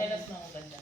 Sinelas mo ang ganda.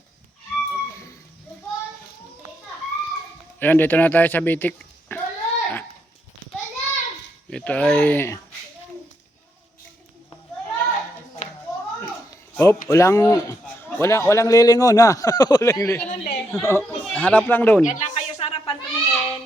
Ayan, dito na tayo sa bitik. Ah. Ito ay... Hop, walang... Walang, walang lilingon ha. walang li- Tingin le. Oh, harap lang doon. Yan lang kayo sa harapan tumingin.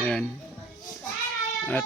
Ayan. At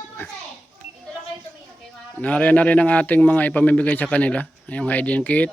nariyan na rin ang ating mga ipamimigay sa kanila. Yung hiding kit.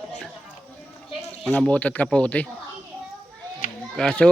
Mga botat kapote. Kaso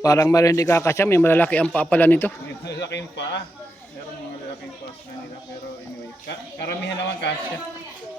parang meron hindi kakasya. May malalaki ang paapala nito. May malalaking paa. Meron mga malalaking paa sa kanila. Pero anyway, ka- karamihan naman kasya.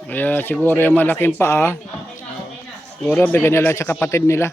Kaya siguro yung malaking paa. Siguro bigyan nila sa kapatid nila.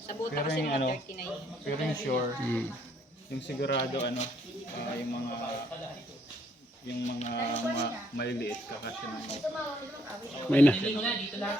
Sa buta kasi yung mga ano, 39. pero yung sure, Hmm. yung sigurado ano, ah, yung mga yung mga, mga maliliit kakasya naman. May na.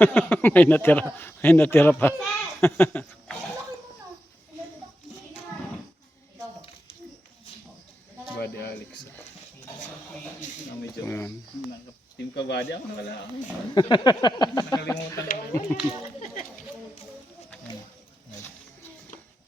may natira. May natira pa. Body Alex. Na medyo naka- Team ka body ako wala ako. Nakalimutan ko.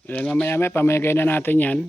Yan mamaya may pamigay na natin yan.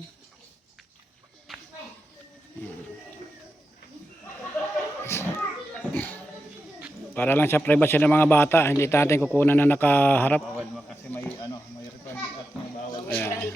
Para lang sa privacy ng mga bata, hindi natin kukunan na nakaharap. Bawal kasi may ano, may republic at bawal. Ayan.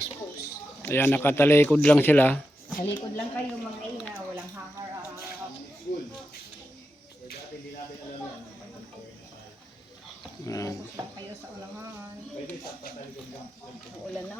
Ayan nakatalikod lang sila. Sa likod lang kayo mga ina, walang haharap. Ayan. Kayo sa ulangan. Ulan na.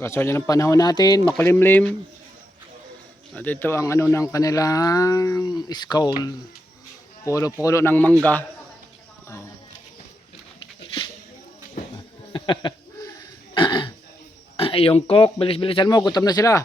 Kaso yan ang panahon natin, makulimlim. At ito ang ano ng kanilang school. Pulo-pulo ng mangga. Oh. yung cook, bilis-bilisan mo, gutom na sila.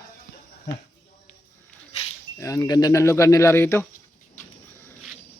Yan, ganda ng lugar nila rito.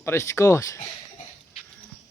Presko.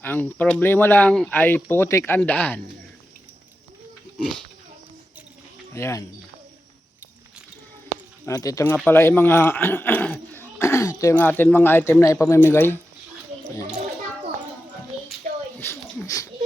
Ang problema lang ay putik ang daan. Ayan. At ito nga pala yung mga ito yung atin mga item na ipamimigay. Ayan.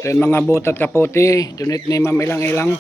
Ito yung mga butat kaputi. Donate ni Ma'am Ilang Ilang.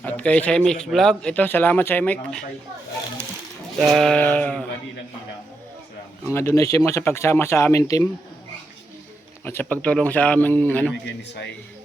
At kay Symix Vlog. Ito, salamat Sai. Sa mga donation mo sa pagsama sa aming team. At sa pagtulong sa aming ano,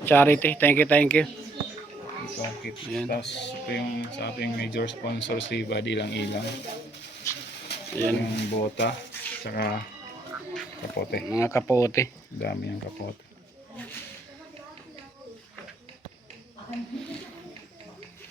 charity. Thank you, thank you. Kit. Ayan. Tapos ito yung sa ating major sponsor si Body lang ilang. Ayan, Yung bota. Saka kapote. mga kapote. Dami yung kapote.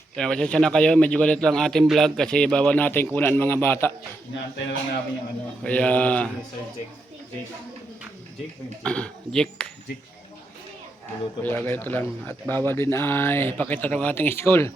Kaya pasensya na kayo, medyo galit lang ating vlog kasi bawal natin kunan mga bata. Inaantay na lang namin yung ano. Kaya- Jake. Jake. Jake? Jik. Jake. Kaya ganito lang. At bawal din ay pakita ng ating school.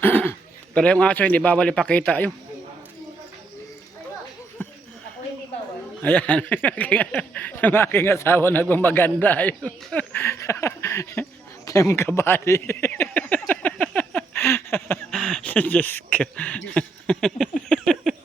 Pero yung aso hindi bawal ipakita. Ayun. Ako hindi bawal. Ayan. yung aking asawa na gumaganda. Ayun. Tem kabali. Diyos ko.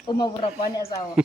Umawra pa ni asawa.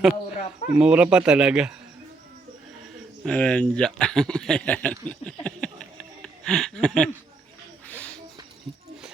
Umawra pa. Mura pa talaga. Ayan dyan. Ayan.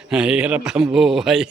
Hirap ang buhay.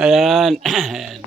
Ayan. Ayan.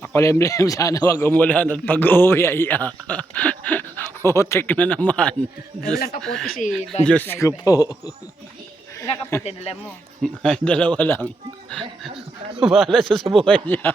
Ako lemlem sana wag umulan at pag-uwi ay ah. Hutik na naman. Diyos, Walang kapote si Buddy Diyos ko po. Ilang kapote nila mo? Ay, dalawa lang. Bahala siya sa buhay niya.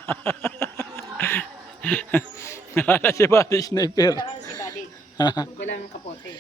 Bahala si Buddy Sniper. Wala ka si Buddy. Walang kapote.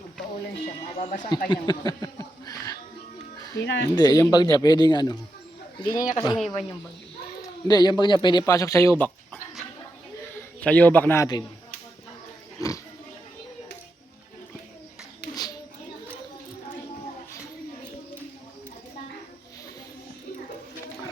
Magpaulan siya. Mababasa ang kanyang. Hindi yung bag niya pwedeng ano. Hindi niya kasi iniwan yung bag. Hindi, yung bag niya pwede pasok sa yubak. Sa yubak natin.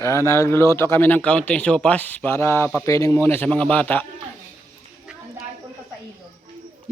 Kaya nagluluto kami ng counting sopas para papiling muna sa mga bata.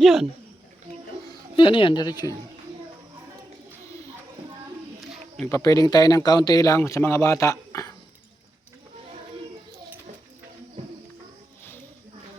Yan. Yan, yan, diretso yan. Nagpapiling tayo ng kaunti lang sa mga bata.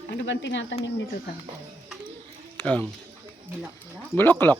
Ano ba ang tinatanim nito ta? Ang Bulaklak. bulaklak.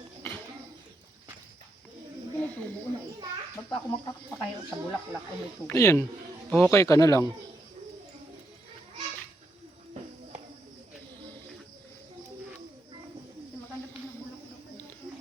Ba't pa ako magkakapakayo sa bulaklak kung may tubo? Ayan. Pahukay ka na lang.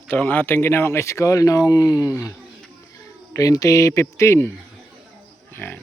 Ito ang ating ginawang school noong 2015. Ayan.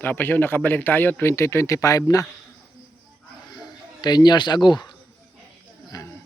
Tapos yun, nakabalik tayo, 2025 na. 10 years ago. Ayan.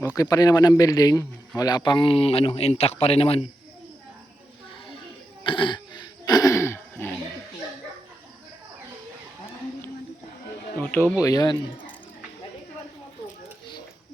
Okay pa rin naman ang building. Wala pang ano, intact pa rin naman. Tutubo yan.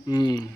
Hmm.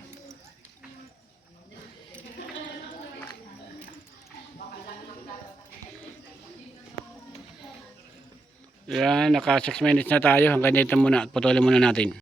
Yan, naka 6 minutes na tayo. Hanggang dito muna. Putulin muna natin.